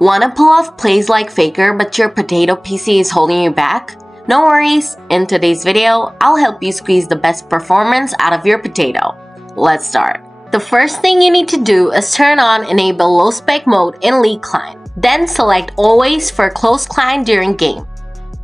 Wanna pull off plays like Faker but your potato PC is holding you back? No worries, in today's video, I'll help you squeeze the best performance out of your potato. Let's start. The first thing you need to do is turn on Enable Low Spec Mode in League Client. Then select Always for Close Client during game.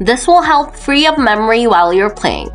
This will help free up memory while you're playing.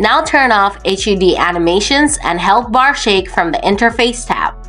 Now turn off HUD animations and health bar shake from the interface tab.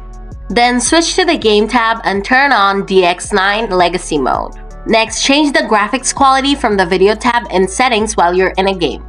Then switch to the game tab and turn on DX9 Legacy mode. Next, change the graphics quality from the video tab in settings while you're in a game.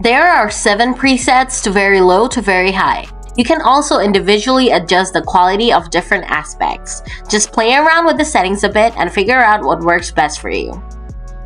There are 7 presets to very low to very high. You can also individually adjust the quality of different aspects. Just play around with the settings a bit and figure out what works best for you.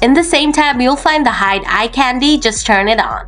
In the same tab, you'll find the hide eye candy, just turn it on.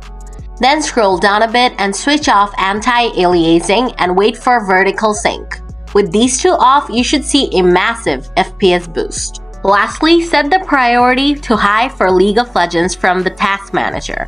Then scroll down a bit and switch off anti-aliasing and wait for vertical sync. With these two off, you should see a massive FPS boost. Lastly, set the priority to high for League of Legends from the task manager.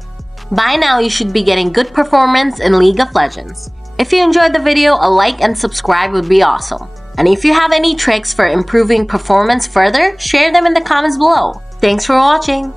By now, you should be getting good performance in League of Legends. If you enjoyed the video, a like and subscribe would be awesome. And if you have any tricks for improving performance further, share them in the comments below. Thanks for watching!